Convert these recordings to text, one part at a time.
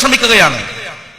ശ്രമിക്കുകയാണ്.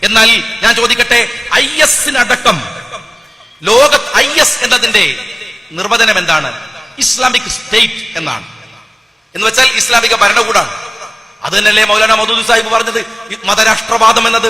എന്നാൽ ഞാൻ ചോദിക്കട്ടെ ഐ എസിനടക്കം ലോക ഐ എസ് എന്നതിന്റെ നിർവചനം എന്താണ്? ഇസ്ലാമിക് സ്റ്റേറ്റ് എന്നാണ്. എന്ന് വെച്ചാൽ ഇസ്ലാമിക ഭരണകൂടാണ്. അത് തന്നെയല്ലേ മൗലാന മധുദ് സാഹിബ് പറഞ്ഞത്? മതരാഷ്ട്രവാദം എന്നത്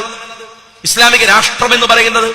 ഇസ്ലാമിക രാഷ്ട്രം എന്ന് പറയുന്നത്.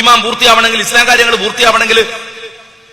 ഇമാം പൂർത്തിയാവണമെങ്കിൽ ഇസ്ലാം കാര്യങ്ങൾ പൂർത്തിയാവണമെങ്കിൽ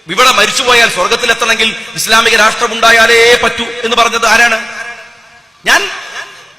ഇവിടെ മരിച്ചുപോയാൽ സ്വർഗത്തിലെത്തണമെങ്കിൽ ഇസ്ലാമിക രാഷ്ട്രം ഉണ്ടായാലേ പറ്റൂ എന്ന് പറഞ്ഞത് ആരാണ്? ഞാൻ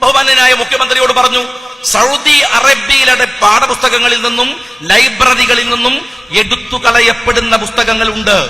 ബഹുമാന്യനായ മുഖ്യമന്ത്രിയോട് പറഞ്ഞു സൗദി അറേബ്യയിലെ പാഠപുസ്തകങ്ങളിൽ നിന്നും ലൈബ്രറികളിൽ നിന്നും എടുത്തു കളയപ്പെടുന്ന പുസ്തകങ്ങളുണ്ട്.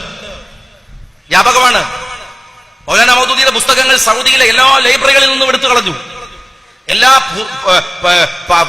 വ്യാപകമാണ്. മൗലാന മൗദൂദിയുടെ പുസ്തകങ്ങൾ സൗദിയിലെ എല്ലാ ലൈബ്രറികളിൽ നിന്നും എടുത്തു കളഞ്ഞു. എല്ലാ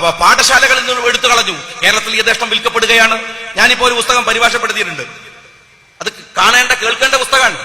പാഠശാലകളിൽ നിന്നും എടുത്തു കളഞ്ഞു. കേരളത്തിൽ യഥേഷ്ടം വിൽക്കപ്പെടുകയാണ്. ഞാനിപ്പോ ഒരു പുസ്തകം പരിഭാഷപ്പെടുത്തിയിട്ടുണ്ട്. അത് കാണേണ്ട കേൾക്കേണ്ട പുസ്തകമാണ്.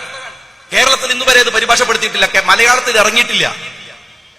കേരളത്തിൽ ഇന്ന് വരെ അത് പരിഭാഷപ്പെടുത്തിയിട്ടില്ല. മലയാളത്തിൽ ഇറങ്ങിയിട്ടില്ല.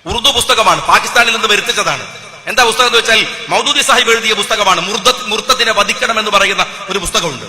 ഉറുദു പുസ്തകമാണ്. പാകിസ്ഥാനിൽ നിന്ന് വരുത്തിച്ചതാണ്. എന്താ പുസ്തകം എന്ന് വെച്ചാൽ മൗദൂദി സാഹിബ് എഴുതിയ പുസ്തകമാണ്. മുർദ വധിക്കണം എന്ന് പറയുന്ന ഒരു പുസ്തകമുണ്ട്.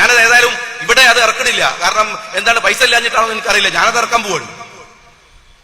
ഞാനത് ഏതായാലും ഇവിടെ അത് ഇറക്കണില്ല. കാരണം എന്താണ് പൈസ ഇല്ലാഞ്ഞിട്ടാണെന്ന് എനിക്കറിയില്ല. ഞാനത് ഇറക്കാൻ പോവാണ്.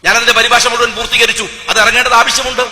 ഞാനതിന്റെ പരിഭാഷ മുഴുവൻ പൂർത്തീകരിച്ചു. അത് ഇറങ്ങേണ്ടത് ആവശ്യമുണ്ട്.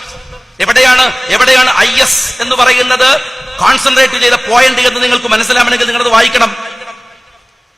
എവിടെയാണ് എവിടെയാണ് ഐ എസ് എന്ന് പറയുന്നത്? കോൺസെൻട്രേറ്റ് ചെയ്ത പോയിന്റ് എന്ന് നിങ്ങൾക്ക് മനസ്സിലാവണമെങ്കിൽ നിങ്ങളത് വായിക്കണം.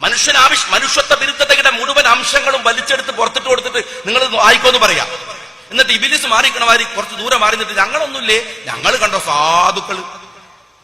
മനുഷ്യൻ ആവശ്യ മനുഷ്യത്വ വിരുദ്ധതയുടെ മുഴുവൻ അംശങ്ങളും വലിച്ചെടുത്ത് പുറത്തിട്ട് കൊടുത്തിട്ട് നിങ്ങൾ വായിക്കോന്ന് പറയാം. എന്നിട്ട് ഇബിലിസ് മാറിക്കണമാതിരി കുറച്ച് ദൂരെ മാറി നിന്നിട്ട് ഞങ്ങളൊന്നുമില്ലേ? ഞങ്ങൾ കണ്ടോ സാധുക്കൾ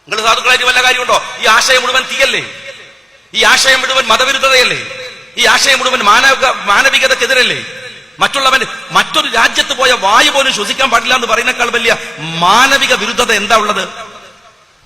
നിങ്ങൾ സാധുക്കളായിട്ട് വല്ല കാര്യമുണ്ടോ? ഈ ആശയം മുഴുവൻ തീയല്ലേ? ഈ ആശയം മുഴുവൻ മതവിരുദ്ധതയല്ലേ? ഈ ആശയം മുഴുവൻ മാനവിക മാനവികതക്കെതിരല്ലേ? മറ്റുള്ളവൻ മറ്റൊരു രാജ്യത്ത് പോയ വായു പോലും ശ്വസിക്കാൻ പാടില്ല എന്ന് പറയുന്നേക്കാൾ വലിയ മാനവിക വിരുദ്ധത എന്താ ഉള്ളത്?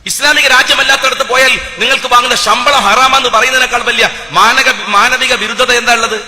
ഇസ്ലാമിക രാജ്യമല്ലാത്തടത്ത് പോയാൽ നിങ്ങൾക്ക് വാങ്ങുന്ന ശമ്പളം ഹറാമെന്ന് പറയുന്നതിനേക്കാൾ വലിയ മാനക മാനവിക വിരുദ്ധത എന്താ ഉള്ളത്?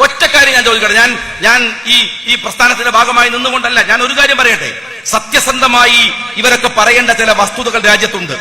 ഒറ്റക്കാര്യം ഞാൻ ചോദിക്കട്ടെ. ഞാൻ ഞാൻ ഈ ഈ പ്രസ്ഥാനത്തിന്റെ ഭാഗമായി നിന്നുകൊണ്ടല്ല ഞാൻ ഒരു കാര്യം പറയട്ടെ. സത്യസന്ധമായി ഇവരൊക്കെ പറയേണ്ട ചില വസ്തുതകൾ രാജ്യത്തുണ്ട്.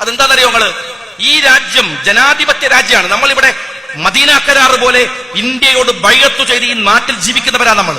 അതെന്താണെന്നറിയോ നിങ്ങൾ ഈ രാജ്യം ജനാധിപത്യ രാജ്യമാണ്. നമ്മളിവിടെ മദീന കരാർ പോലെ ഇന്ത്യയോട് ബയ്യത്തു ചെയ്ത് ഈ നാട്ടിൽ ജീവിക്കുന്നവരാ നമ്മൾ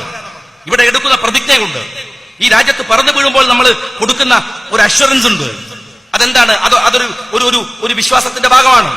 ഇവിടെ എടുക്കുന്ന പ്രതിജ്ഞയുണ്ട്. ഈ രാജ്യത്ത് പറന്നു വീഴുമ്പോൾ നമ്മൾ കൊടുക്കുന്ന ഒരു അഷ്വറൻസ് ഉണ്ട്. അതെന്താണ്? അത് അതൊരു ഒരു ഒരു ഒരു വിശ്വാസത്തിന്റെ ഭാഗമാണ്.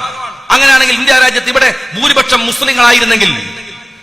അങ്ങനെയാണെങ്കിൽ ഇന്ത്യ രാജ്യത്ത് ഇവിടെ ഭൂരിപക്ഷം മുസ്ലിങ്ങളായിരുന്നെങ്കിൽ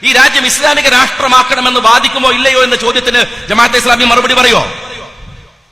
ഈ രാജ്യം ഇസ്ലാമിക രാഷ്ട്രമാക്കണമെന്ന് വാദിക്കുമോ ഇല്ലയോ എന്ന ചോദ്യത്തിന് ജമാഅത്തെ ഇസ്ലാമി മറുപടി പറയോ?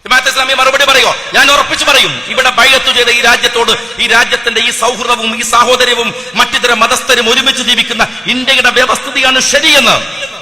ജമാഅത്തെ ഇസ്ലാമി മറുപടി പറയോ? ഞാൻ ഉറപ്പിച്ചു പറയും ഇവിടെ ബൈഅത്ത് ചെയ്ത ഈ രാജ്യത്തോട് ഈ രാജ്യത്തിന്റെ ഈ സൗഹൃദവും ഈ സാഹോദര്യവും മറ്റിതര മതസ്ഥരും ഒരുമിച്ച് ജീവിക്കുന്ന ഇന്ത്യയുടെ വ്യവസ്ഥിതിയാണ് ശരിയെന്ന്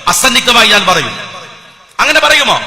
അസന്നിഗ്ധമായി ഞാൻ പറയും. അങ്ങനെ പറയുമോ?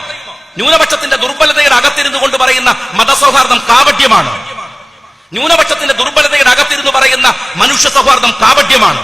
ന്യൂനപക്ഷത്തിന്റെ ദുർബലതയുടെ അകത്തിരുന്നു കൊണ്ട് പറയുന്ന മതസൗഹാർദ്ദം കാപട്യമാണ്. ന്യൂനപക്ഷത്തിന്റെ ദുർബലതയുടെ അകത്തിരുന്ന് പറയുന്ന മനുഷ്യ സൗഹാർദ്ദം കാപട്യമാണ്.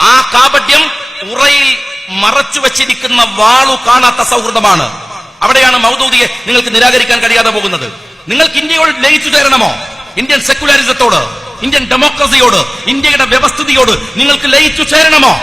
ആ കാപട്യം ഉറയിൽ മറച്ചു വച്ചിരിക്കുന്ന വാളു കാണാത്ത സൗഹൃദമാണ്. അവിടെയാണ് മൗദൂദിയെ നിങ്ങൾക്ക് നിരാകരിക്കാൻ കഴിയാതെ പോകുന്നത്. നിങ്ങൾക്ക് ഇന്ത്യയോട് ലയിച്ചു ചേരണമോ? ഇന്ത്യൻ സെക്യുലറിസത്തോട് ഇന്ത്യൻ ഡെമോക്രസിയോട് ഇന്ത്യയുടെ വ്യവസ്ഥിതിയോട് നിങ്ങൾക്ക് ലയിച്ചു ചേരണമോ?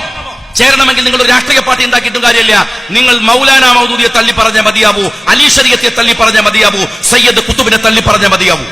ചേരണമെങ്കിൽ നിങ്ങൾ ഒരു രാഷ്ട്രീയ പാർട്ടി ഉണ്ടാക്കിയിട്ടും കാര്യമില്ല. നിങ്ങൾ മൗലാന മൗദൂദിയെ തള്ളി പറഞ്ഞ മതിയാവൂ. അലി ഷരീയത്തെ തള്ളി പറഞ്ഞ മതിയാവൂ. സയ്യദ് കുത്തുബിനെ തള്ളി പറഞ്ഞ മതിയാവൂ.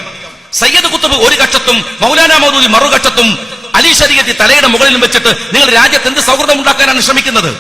സയ്യദ് കുത്തുബ് ഒരു കക്ഷത്തും മൗലാന മൗദൂദി മറുകക്ഷത്തും അലി ശരീരത്തി തലയുടെ മുകളിലും വെച്ചിട്ട് നിങ്ങൾ രാജ്യത്ത് എന്ത് സൗഹൃദം ഉണ്ടാക്കാനാണ് ശ്രമിക്കുന്നത്?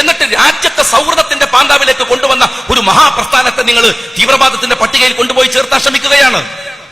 എന്നിട്ട് രാജ്യത്തെ സൗഹൃദത്തിന്റെ പാന്താവിലേക്ക് കൊണ്ടുവന്ന ഒരു മഹാപ്രസ്ഥാനത്തെ നിങ്ങൾ തീവ്രവാദത്തിന്റെ പട്ടികയിൽ കൊണ്ടുപോയി ചേർത്താൻ ശ്രമിക്കുകയാണ്.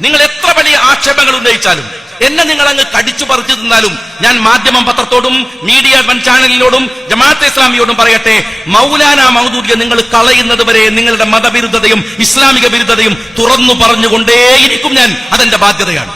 നിങ്ങൾ എത്ര വലിയ ആക്ഷേപങ്ങൾ ഉന്നയിച്ചാലും എന്നെ നിങ്ങൾ അങ്ങ് കടിച്ചു പറിച്ചു തിന്നാലും ഞാൻ മാധ്യമം പത്രത്തോടും മീഡിയ വൺ ചാനലിനോടും ജമാഅത്തെ ഇസ്ലാമിയോടും പറയട്ടെ മൗലാന മൗദൂദിയെ നിങ്ങൾ കളയുന്നത് വരെ നിങ്ങളുടെ മതവിരുദ്ധതയും ഇസ്ലാമിക വിരുദ്ധതയും തുറന്നു പറഞ്ഞുകൊണ്ടേയിരിക്കും ഞാൻ. അതെന്റെ ബാധ്യതയാണ്.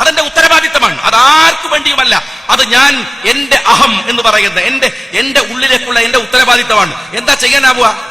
അതെന്റെ ഉത്തരവാദിത്തമാണ്. അത് ആർക്കു വേണ്ടിയുമല്ല. അത് ഞാൻ എന്റെ അഹം എന്ന് പറയുന്നത്. എന്റെ എന്റെ ഉള്ളിലേക്കുള്ള എന്റെ ഉത്തരവാദിത്തമാണ്. എന്താ ചെയ്യാനാവുക?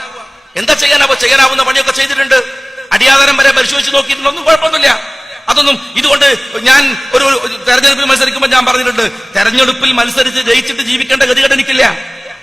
എന്താ ചെയ്യാനാവുക? ചെയ്യാനാവുന്ന പണിയൊക്കെ ചെയ്തിട്ടുണ്ട്. അടിയാധാരം വരെ പരിശോധിച്ച് നോക്കിയിട്ടുണ്ട്. ഒന്നും കുഴപ്പമൊന്നുമില്ല. അതൊന്നും ഇതുകൊണ്ട് ഞാൻ ഒരു തെരഞ്ഞെടുപ്പിൽ മത്സരിക്കുമ്പോൾ ഞാൻ പറഞ്ഞിട്ടുണ്ട്. തെരഞ്ഞെടുപ്പിൽ മത്സരിച്ച് ജയിച്ചിട്ട് ജീവിക്കേണ്ട ഗതികേട് എനിക്കില്ല.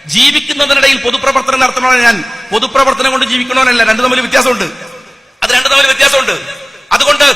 ജീവിക്കുന്നതിനിടയിൽ പൊതുപ്രവർത്തനം നടത്തണോ ഞാൻ. പൊതുപ്രവർത്തനം കൊണ്ട് ജീവിക്കണോനല്ല രണ്ടു തമ്മിൽ വ്യത്യാസമുണ്ട്. അത് രണ്ടു തമ്മിൽ വ്യത്യാസമുണ്ട്. അതുകൊണ്ട്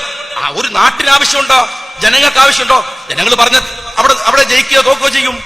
ഒരു നാട്ടിന് ആവശ്യമുണ്ടോ? ജനങ്ങൾക്ക് ആവശ്യമുണ്ടോ ജനങ്ങൾ പറഞ്ഞ അവിടെ അവിടെ ജയിക്കുകയോ തോക്കുകയോ ചെയ്യും.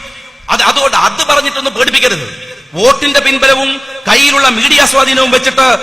അത് അതുകൊണ്ട് അത് പറഞ്ഞിട്ടൊന്നും പേടിപ്പിക്കരുത്. വോട്ടിന്റെ പിൻബലവും കയ്യിലുള്ള മീഡിയ സ്വാധീനവും വെച്ചിട്ട്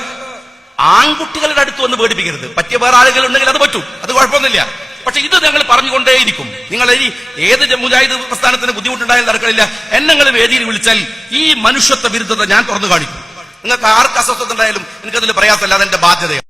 ആൺകുട്ടികളുടെ അടുത്ത് വന്ന് പേടിപ്പിക്കരുത്. പറ്റിയ വേറെ ആളുകൾ ഉണ്ടെങ്കിൽ അത് പറ്റൂ. അത് കുഴപ്പമൊന്നുമില്ല. പക്ഷെ ഇത് ഞങ്ങൾ പറഞ്ഞുകൊണ്ടേയിരിക്കും. നിങ്ങൾ ഈ ഏത് മുജാഹിദ് പ്രസ്ഥാനത്തിന് ബുദ്ധിമുട്ടുണ്ടായാലും നടക്കണില്ല എന്നെ നിങ്ങൾ വേദിയിൽ വിളിച്ചാൽ ഈ മനുഷ്യത്വ വിരുദ്ധത ഞാൻ തുറന്നു കാണിക്കും. നിങ്ങൾക്ക് ആർക്ക് അസ്വസ്ഥത ഉണ്ടായാലും എനിക്കതിൽ പ്രയാസമല്ല. അതെന്റെ ബാധ്യതയാണ്.